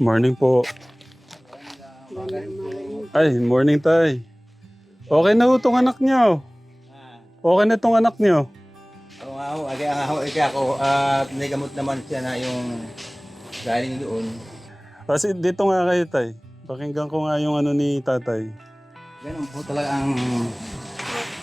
Morning po. Ay, morning tay. Okay na ho itong anak niyo. Okay na itong anak niyo. Oo nga ho, agi ang ako, agi ako, gamot naman siya na yung galing doon. Kasi dito nga kayo tay. Pakinggan ko nga yung ano ni tatay. Ganun po talaga ang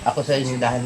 ako sa inyo dahil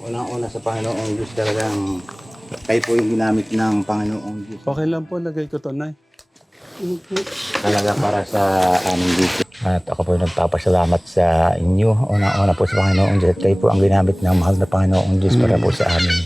unang-una sa Panginoong Diyos talagang kayo po yung ginamit ng Panginoong Diyos. Okay lang po, lagay ko to, Nay. Talaga para sa aming dito. At ako po nagpapasalamat sa inyo. Unang-una po sa Panginoong Diyos. At kayo po ang ginamit ng mahal na Panginoong Diyos para po sa amin.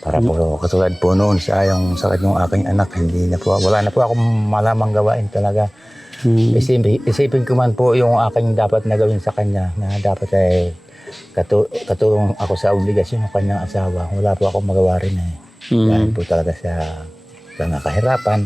Para po katulad po noon sa yung sakit ng aking anak, hindi na po, wala na po akong malamang gawain talaga. Hmm. Isipin, isipin ko man po yung aking dapat na gawin sa kanya na dapat ay katu katulong ako sa obligasyon ng kanyang asawa. Wala po akong magawa rin eh. Dahil Hmm. po talaga sa mga kahirapan.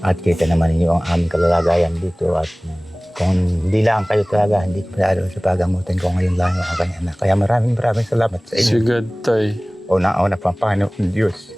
At kita naman ninyo ang aming kalalagayan dito at mm, kung hindi lang kayo talaga, hindi ko masyado sa pagamutin ko ngayon lang yung aking anak. Kaya maraming maraming salamat sa inyo. Sigad tay. Una-una pang Panginoon Diyos.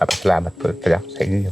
Salamat po talaga sa inyo.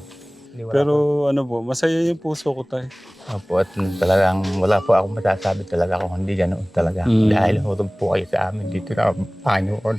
Pero ano po, masaya yung puso ko tay. Opo, at talagang wala po akong masasabi talaga kung hindi ganoon talaga. Mm. Dahil hutog po kayo sa amin dito na Panginoon.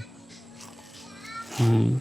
Hmm.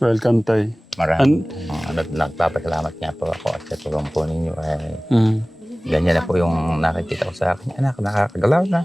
Welcome tay. Maraming ano, nagpapasalamat nga po ako at sa tulong po ninyo. Eh, Hmm. ganyan na po yung nakikita ko sa akin. Anak, nakakagalaw na.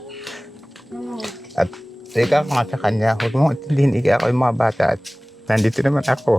At ikaw nga sa kanya, huwag mong intindihin, ikaw ako yung mga bata at nandito naman ako.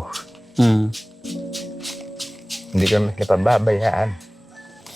Hmm. Hindi ko mas pababayaan.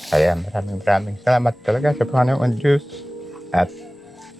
Kaya maraming maraming salamat talaga sa Panginoon Diyos. At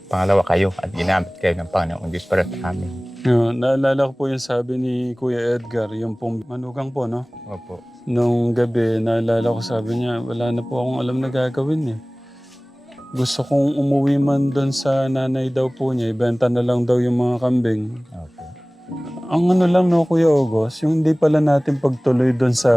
pangalawa kayo at ginamit kayo ng Panginoon Diyos para sa amin. Yun, naalala ko po yung sabi ni Kuya Edgar, yung pong manugang po, no? Opo. Nung gabi, naalala ko sabi niya, wala na po akong alam na gagawin eh. Gusto kong umuwi man doon sa nanay daw po niya, ibenta na lang daw yung mga kambing. Opo. Ang ano lang no, Kuya August, yung hindi pala natin pagtuloy doon sa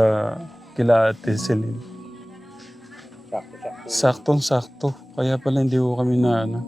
kila Ate Celine. Saktong-sakto. Kaya pala hindi ko kami na ano,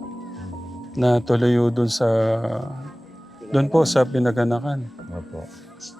natuloy doon sa, doon po sa pinaganakan. Opo.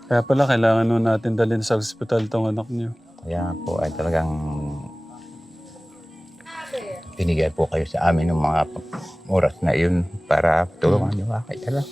Kaya pala kailangan nun natin dalhin sa ospital tong anak niyo. Kaya po ay talagang binigay po kayo sa amin ng mga oras na yun para tulungan niyo ako. Kaya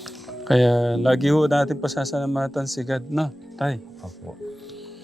Kaya lagi ho natin pasasalamatan si God, no? Tay. Opo.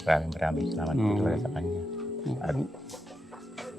Maraming maraming salamat po talaga sa kanya. At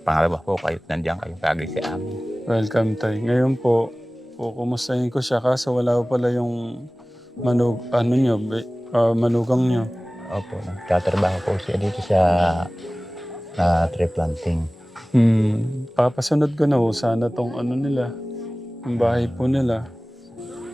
pangalawa po kayo, nandiyan kayo lagi sa amin. Welcome, Tay. Ngayon po, po kumustahin ko siya kaso wala po pala yung manug, ano nyo, be- ah, manugang nyo. Opo, nagtatrabaho po siya dito sa uh, tree planting. Hmm, papasunod ko na ho sana tong ano nila, yung bahay po nila.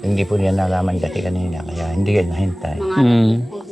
Hindi po niya nalaman kasi kanina, kaya hindi ka nahintay. Hmm.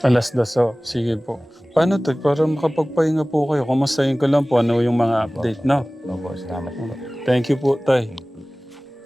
Alas daso, sige po. Paano to? Para makapagpahinga po kayo. Kumustahin ko lang po ano yung mga update, no? Opo, salamat po. Thank you po, Tay.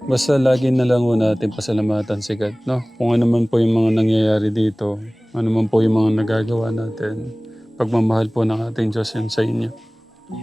Basta lagi na lang ho natin pasalamatan si God, no? Kung ano man po yung mga nangyayari dito, ano man po yung mga nagagawa natin, pagmamahal po ng ating Diyos yun sa inyo.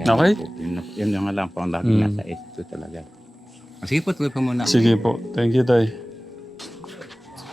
Okay? Yun, yun yung lang po ang lagi Mm. nasa ko talaga. Sige po, tuloy pa muna. Sige po. Thank you, Tay.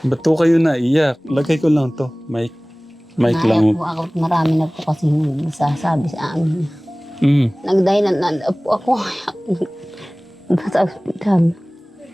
Ba't po kayo naiyak? Lagay ko lang to. Mic. Mic Naiyak lang. po ako. Marami na po kasi nagsasabi sa amin. Mm. Nagdahilan na po ako. Nasa ospital.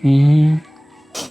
Mm.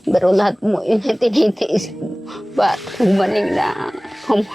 Pero lahat mo yun ay tinitiis ko. Ba't gumaling na ako?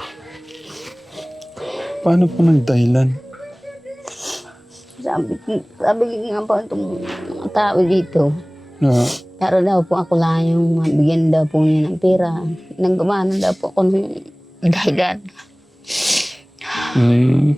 Paano po nagdahilan? Sabi, sabi nga po itong mga tao dito. Na, Pero daw po ako lang yung bigyan daw po niya ng pera. Nagumana daw po ako ng dahilan. mm.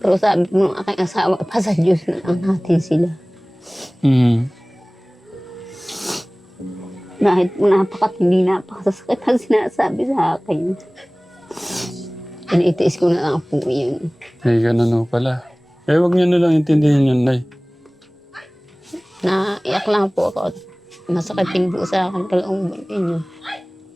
Pero sabi ko ng aking asawa, pa sa Diyos na lang natin sila. Mm. Kahit napakatindi, napakasasakit ang sinasabi sa akin. Iniitiis ko na lang po yun. Ay, ganun ho pala. Eh, wag niyo na lang intindihin yun, Nay. Naiyak lang po ako. Masakit din po sa akin kalooban ninyo.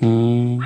Hmm.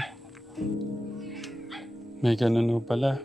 May ganun ho pala.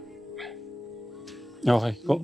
Okay. Ko,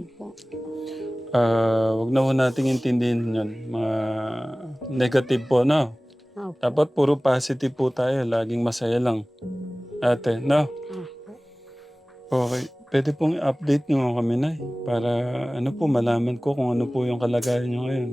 ah wag na ho nating intindihin yun. Mga negative po, no? Opo. Dapat puro positive po tayo. Laging masaya lang. ate, no? Okay. Pwede pong update nyo kami na para ano po, malaman ko kung ano po yung kalagayan nyo ngayon.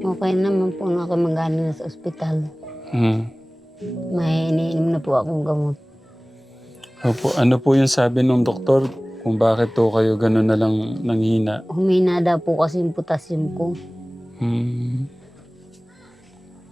Okay naman po na ako magaling sa ospital. Hmm. May iniinom na po akong gamot. Opo, ano po yung sabi ng doktor kung bakit to kayo gano'n na lang nanghina? Humina daw po kasi yung potassium ko. Hmm.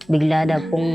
Bigla daw pong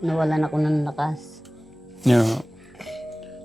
nawalan ako ng lakas. Yeah.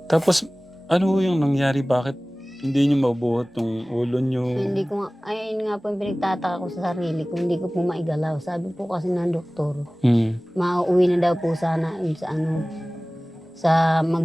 Tapos, ano yung nangyari? Bakit hindi nyo mabuhat yung ulo nyo? Hindi ko nga, ay yun nga po yung pinagtataka ko sa sarili ko, hindi ko po maigalaw. Sabi po kasi ng doktor, Hmm. mauwi na daw po sana yun sa ano, sa mag,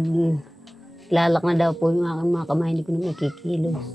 lalak na daw po yung aking mga kamay, hindi ko na makikilos.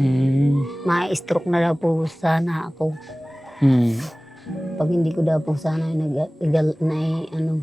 Hmm. Ma-stroke na daw po sana ako. Hmm. Pag hindi ko daw po sana nag, igal, na ano,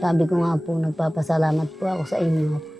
sabi ko nga po, nagpapasalamat po ako sa inyo.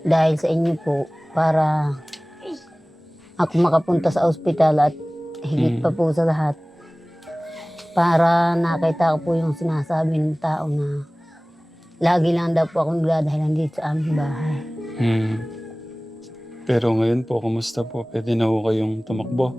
Dahil sa inyo po, para ako makapunta sa ospital at higit pa po sa lahat, para nakita ko po yung sinasabi ng tao na lagi lang daw po ako nagdadahilan dito sa aming bahay. Hmm. Pero ngayon po, kumusta po? Pwede na ho kayong tumakbo?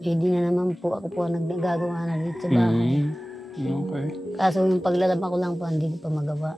Eh di na naman po ako po ang nagagawa na dito sa bahay. Hmm. Okay. Kaso yung paglalaba ko lang po, hindi ko pa magawa.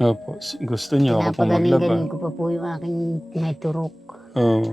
Opo, gusto niyo ako po maglaba? Ko pa po yung aking may turok. Oh.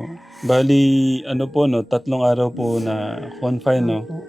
Bali, ano po, no? Tatlong araw po na confine, no? Po.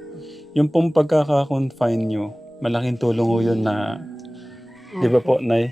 Yung pong pagkaka-confine nyo, malaking tulong ho yun na, di ba po, Nay?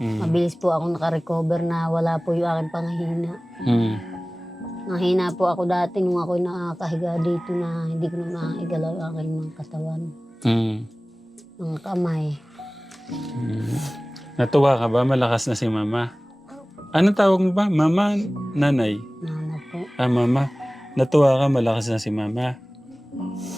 Mm. Mabilis po ako nakarecover na wala po yung aking panghihina. Mm. Nahina po ako dati nung ako nakakahiga dito na hindi ko na maigalaw ang aking mga katawan. Mm. Mga kamay. Mm. Natuwa ka ba? Malakas na si Mama. Anong tawag mo ba? Mama? Nanay? Nana po. Ah, Mama. Natuwa ka? Malakas na si Mama.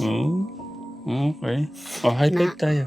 Oh. Okay. O, oh, high five tayo.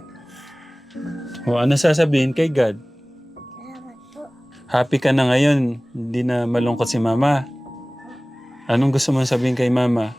O, ano sasabihin kay God? Happy ka na ngayon. Hindi na malungkot si Mama. Anong gusto mo sabihin kay Mama?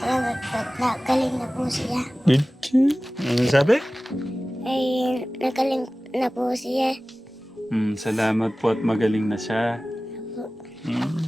Salamat po. Nagaling na po siya. Ano sabi? Ay, nagaling na po siya. Hmm, salamat po at magaling na siya. Hmm.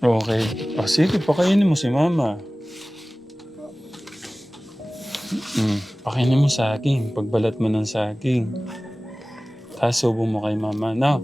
Okay. O sige, pakainin mo si Mama. Hmm, pakainin mo sa akin. Pagbalat mo ng saging. Tapos subo mo kay Mama. No?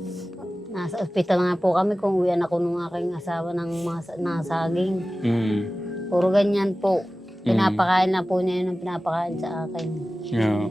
Nasa ospital nga po kami kung uwian ako nung aking asawa ng mga sa- nasaging. Hmm. Puro ganyan po. Pinapakain na po niya yun ang pinapakain sa akin. Yeah.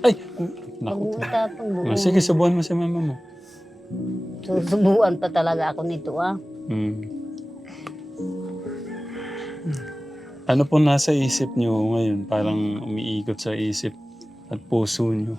Ay! Naku. matapang Oh, buo, sige, subuhan mo si Mama mo. susubuan pa talaga ako nito ah. Hmm. Ano po nasa isip nyo ngayon? Parang umiikot sa isip at puso nyo.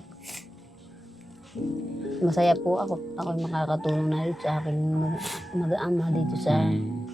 Masaya po ako. Ako makakatulong na dito sa aking mag- mag-ama dito sa Hmm.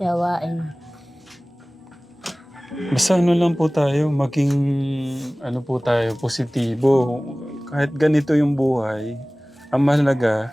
yawain. Basta ano lang po tayo, maging ano po tayo, positibo. Kahit ganito yung buhay, ang mahalaga,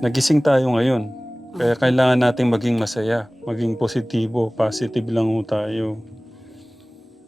nagising tayo ngayon. Kaya kailangan nating maging masaya, maging positibo, positive lang po tayo.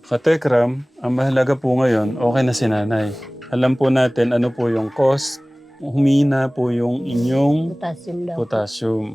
Katekram, ang mahalaga po ngayon, okay na si nanay. Alam po natin ano po yung cost, humina po yung inyong Potassium daw. potassium.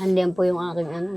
Andiyan po yung aking ano.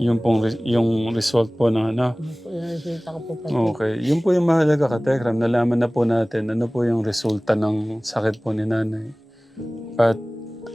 Yung, pong, re- yung result po ng ano. Ko po pa. Okay. Yun po yung mahalaga ka, Tekram. Nalaman na po natin ano po yung resulta ng sakit po ni nanay. At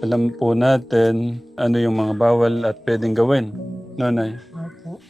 alam po natin ano yung mga bawal at pwedeng gawin. No, Nay? Opo.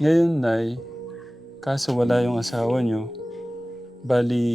Ngayon, Nay, kaso wala yung asawa nyo, bali,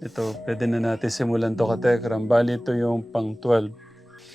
ito, pwede na natin simulan to ka, Tekram. Bali, ito yung pang 12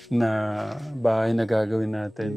na bahay na gagawin natin.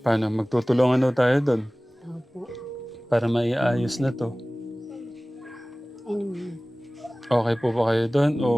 Paano? Magtutulungan daw tayo doon Opo. para maiayos na to. Ayun. Okay po ba kayo doon? O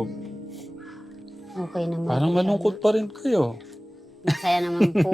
Okay naman. parang po malungkot pa rin kayo? sana. Masaya naman po.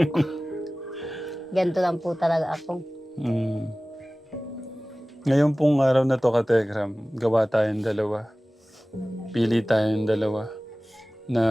Ganito lang po talaga ako. Mm. Ngayon pong araw na to, Kategram, gawa tayong dalawa. Pili tayong dalawa. Na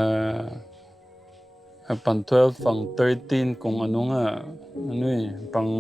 pang 12, pang 13, kung ano nga, ano eh, pang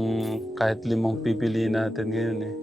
kahit limang pipiliin natin ngayon eh.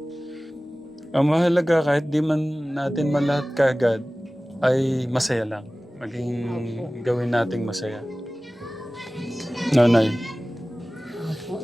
Ang mahalaga kahit di man natin malahat kagad, ay masaya lang. Maging gawin nating masaya. Nanay.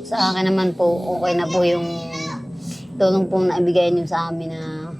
Sa akin naman po, okay na po yung tulong po na ibigay niyo sa amin na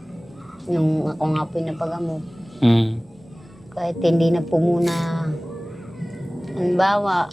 yung ako nga po yung napagamot. Mm. Kahit hindi na po muna, halimbawa,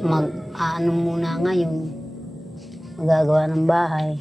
mag ano muna ngayon, magagawa ng bahay.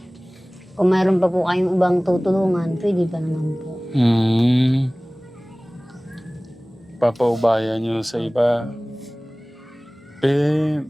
Kung mayroon pa po kayong ibang tutulungan, pwede pa naman po. Mm. Papaubayan nyo sa iba. Eh,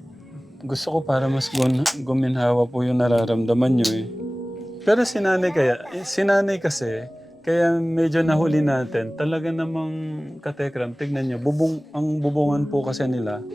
gusto ko para mas gun- guminhawa po yung nararamdaman nyo eh. Pero si nanay kaya, eh, si nanay kasi, kaya medyo nahuli natin, talaga namang katekram, tignan nyo, bubong, ang bubungan po kasi nila,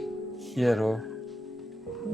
yero.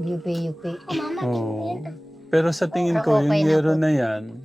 Yupi, yupi. Oo. Pero sa tingin ko, yung yero na yan,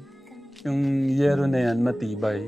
yung yero na yan, matibay.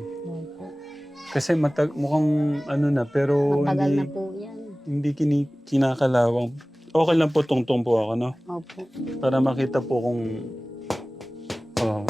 Kasi matag mukhang ano na, pero Matagal hindi, na po yan. hindi kini, kinakalawang. Okay lang po tungtong po ako, no? Opo. Para makita po kung...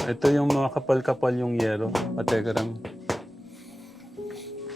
Ito yung mga kapal-kapal yung yero, kategram.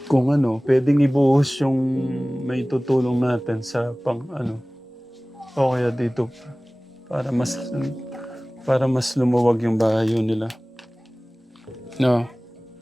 Kung ano, pwedeng ibuhos yung may tutulong natin sa pang ano. O kaya dito para mas para mas lumuwag yung bahay yun nila. No.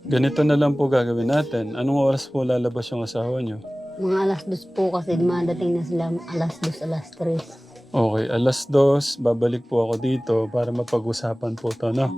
Ganito na lang po gagawin natin. Anong oras po lalabas yung asawa niyo? Mga alas dos po kasi madating na sila alas dos, alas tres. Okay, alas dos, babalik po ako dito para mapag-usapan po to, no?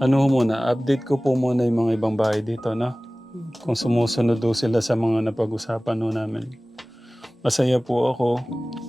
Ano muna, update ko po muna yung mga ibang bahay dito, no? Kung sumusunod do sila sa mga napag-usapan ho namin. Masaya po ako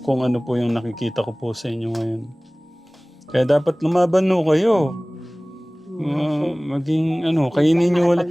kung ano po yung nakikita ko po sa inyo ngayon. Kaya dapat lumaban ho kayo. Uh, maging ano, kainin nyo wala.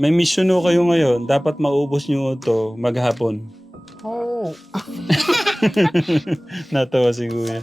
May mission ho kayo ngayon. Dapat maubos nyo to maghapon. oh, Natawa si Kuya.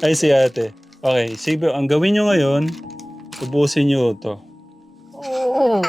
Ay, si ate. Okay, sige, ang gawin nyo ngayon, ubusin nyo to. oh.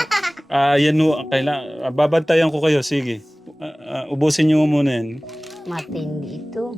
Ah, yan ho, kailangan, babantayan ko kayo, sige. Ah, ah, ubusin nyo muna yan. Matindi ito.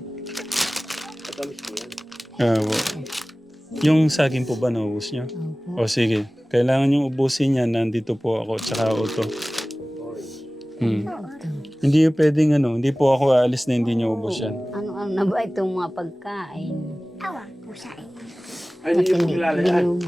Ah, wa- yung saging po ba naubos nyo? Opo. O sige, kailangan yung ubusin yan, nandito po ako, tsaka auto. Hmm. Hindi yung pwedeng ano, hindi po ako aalis na hindi nyo ubos yan. Ano-ano na ba itong mga pagkain? Awa, pusain. Matindi, bilog.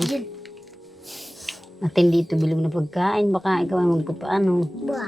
Matindi ito bilog na pagkain. Baka ikaw ay magpapaano. Buwa.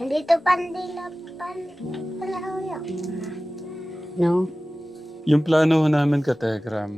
Nandito pandila pan panahon No? Yung plano ho namin ka Telegram,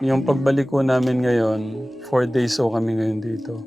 yung pagbalik ko namin ngayon, four days ho kami ngayon dito.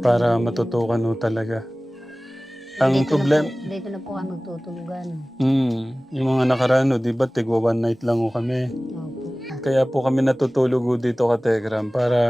Para matutukan ho talaga. Ang dito problem, Na po, dito na po kami magtutulugan. mm, yung mga nakaraan ho, di ba, tigwa one night lang ho kami. Opo. Kaya po kami natutulog ho dito ka Telegram para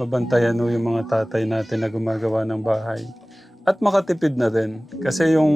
mabantayan ho yung mga tatay natin na gumagawa ng bahay. At makatipid na din. Kasi yung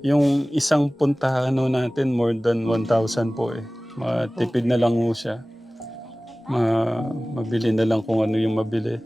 yung isang puntahan ho natin more than 1,000 po eh. Matipid na lang ho siya. Ma mabili na lang kung ano yung mabili.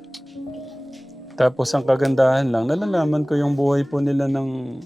Tapos ang kagandahan lang, nalalaman ko yung buhay po nila ng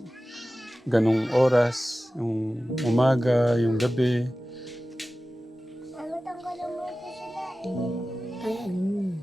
ganong oras, yung umaga, yung gabi. Ano? Ayun.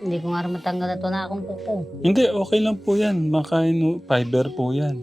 Hindi ko nga matanggal ito na akong kuko. Hindi, okay lang po yan. Makain, fiber po yan.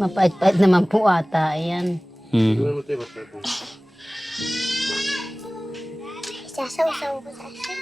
Mapait-pait naman po ata. Ayan. Hmm. Sasaw-saw ko sa asin.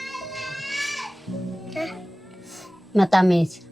Matamis.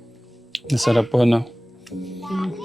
Masarap po, no?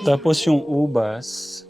Tapos yung ubas,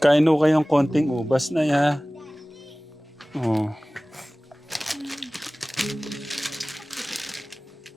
kain ho kayong konting ubas na ya. Oh.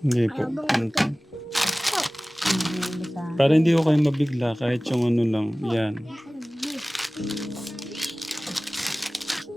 Hindi po. konti. Para hindi ko kayo mabigla kahit yung ano lang. Yan.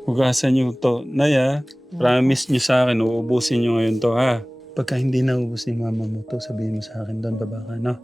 Hugasan nyo to. Naya, promise nyo sa akin, uubusin nyo ngayon to ha. Pagka hindi naubos ni mama mo to, sabihin mo sa akin doon, baba ka, no?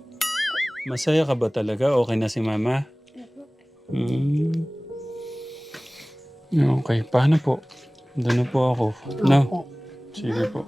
Masaya ka ba talaga? Okay na si mama? Hmm. Okay, paano po? Doon na po ako. No? Sige po.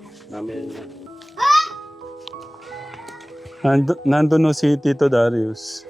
Nando, nandun no si Tito Darius.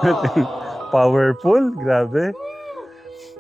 Powerful, grabe.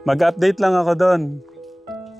Mag-update lang ako doon.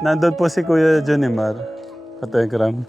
Nandun po si Kuya Junimar, kategram.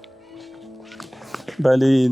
Bali,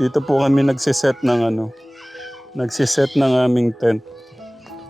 dito po kami nagsiset ng ano, nagsiset ng aming tent.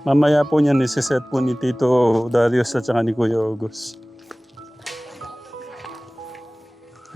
Mamaya po niyan, isiset po ni Tito Darius at saka ni Kuya August.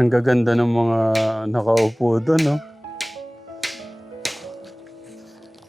Ang gaganda ng mga nakaupo doon, no?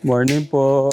Morning po.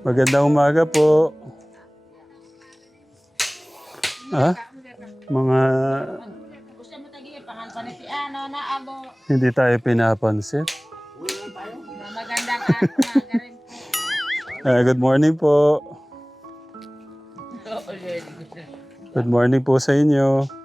Magandang umaga po. Ha? Mga hindi tayo pinapansin. Ah, good morning po. Good morning po sa inyo.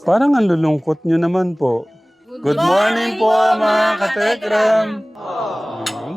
Parang ang lulungkot nyo naman po. Good morning po mga katekram. Ayan.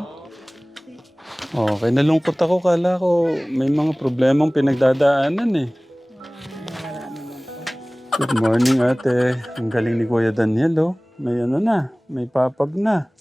Okay, nalungkot ako. Kala ko may mga problemang pinagdadaanan eh. Good morning ate. Ang galing ni Kuya Daniel oh. May ano na, may papag na.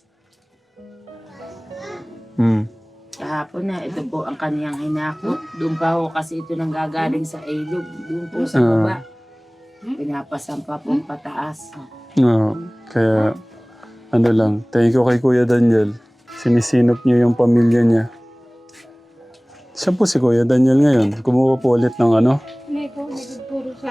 Hmm. Kahapon na, ito po ang kaniyang hinakot. Doon pa ho kasi ito nang gagaling sa ilog. Doon po sa Ah. Baba. Pinapasampa po pataas. Oo. kaya ano lang, thank you kay Kuya Daniel. Sinisinop niyo yung pamilya niya. Siya po si Kuya Daniel ngayon. Kumuha po ulit ng ano?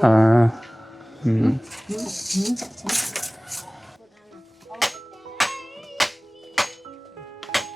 Ah. Hmm.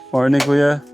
Morning, Kuya.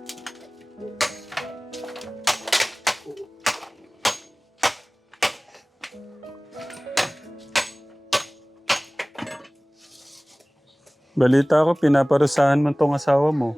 Balita ko, pinaparusahan mo tong asawa mo.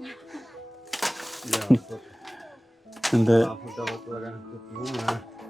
hindi.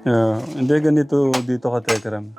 Yeah, hindi ganito dito ka, Tekram.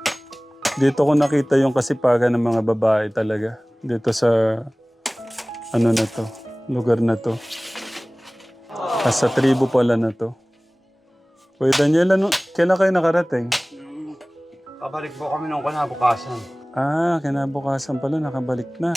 Dito ko nakita yung kasipagan ng mga babae talaga. Dito sa, ano na to, lugar na to. Ah, sa tribo pala na to. Kuya Daniel, ano, kailan kayo nakarating? Kabalik po kami nung kanabukasan. Ah, kinabukasan pala, nakabalik na.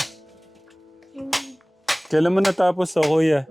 Kailan mo natapos to, kuya?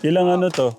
Ilang ano to?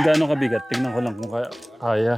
Gaano kabigat? Tingnan ko lang kung kaya. kaya.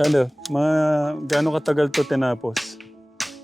Hello, mga gaano katagal to tinapos?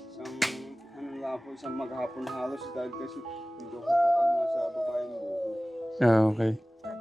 Isang, ano nga po, isang maghapon halos dahil kasi dito ko po kami nasa babaeng buko. Ah, okay.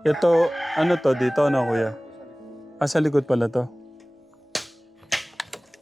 Ito, ano to dito, ano kuya? Ah, sa likod pala to.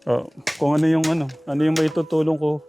Oh, kung ano yung ano, ano yung maitutulong ko,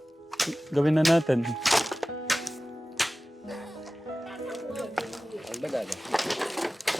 gawin na natin.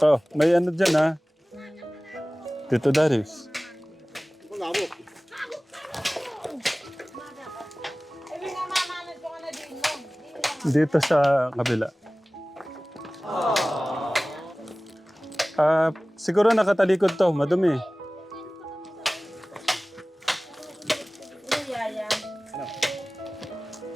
Oh, may ano dyan ha. Tito Darius. Dito sa kabila. Ah, siguro nakatalikod to, madumi.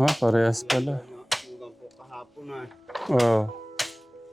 Ah, parehas pala. Hanggang po kahapon na. Oo. Oh.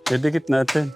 Idikit natin.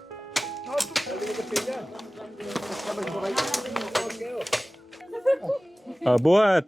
Ah, buhat.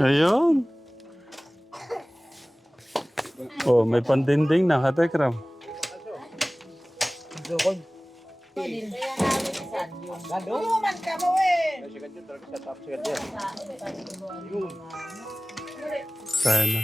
Ayun. Oh, may pandinding na, katekram. Kaya na.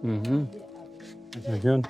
Mhm. Ayun.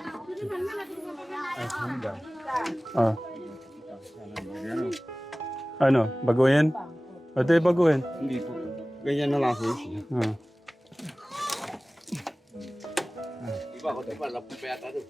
Ah. Ano, baguhin? Pwede baguhin. Hindi po. Ganyan na lang po. Ah. Iba ako ito pala po payata doon.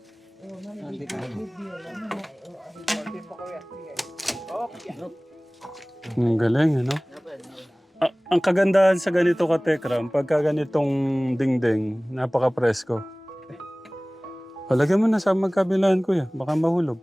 Ang galing, ano? Ah, ang kagandahan sa ganito ka, Tekram, pagka ganitong dingding, napaka-presko. Palagyan mo na sa magkabilaan, kuya. Baka mahulog.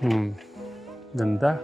Hmm. Ganda.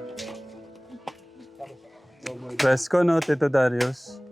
Presko, no, Tito Darius?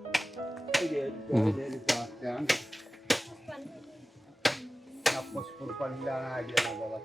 Mm. Tapos por panila nga dyan ang gawas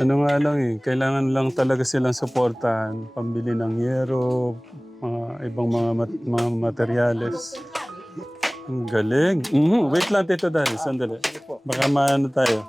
Ano nga lang eh, kailangan lang talaga silang suportahan. Pambili ng yero, mga ibang mga, mat- mga materyales. Ang galing. Mhm, Wait lang, Tito Darius, sandali. Baka maano tayo.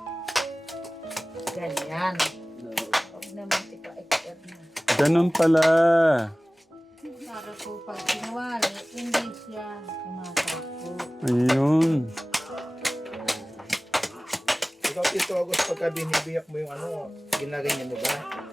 Ganyan. Huwag naman ika-expert na. Ganun pala. Para po pag Ayun. Ikaw, Tito August, pagka binibiyak mo yung ano, ginaganyan mo ba?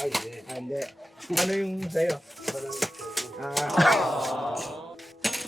Ay, hindi. Ah, hindi. Ano yung sa'yo?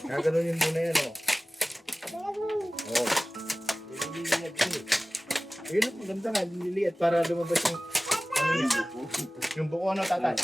Ah, ganun yung muna yan, oh. Oh. Ayun, maganda nga, liliit para lumabas yung, ano yun, yung buko ano, tatay.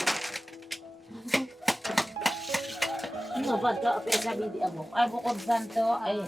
Ano ba ito? Apel sabi di abo. Ay, bukod santo. Ay,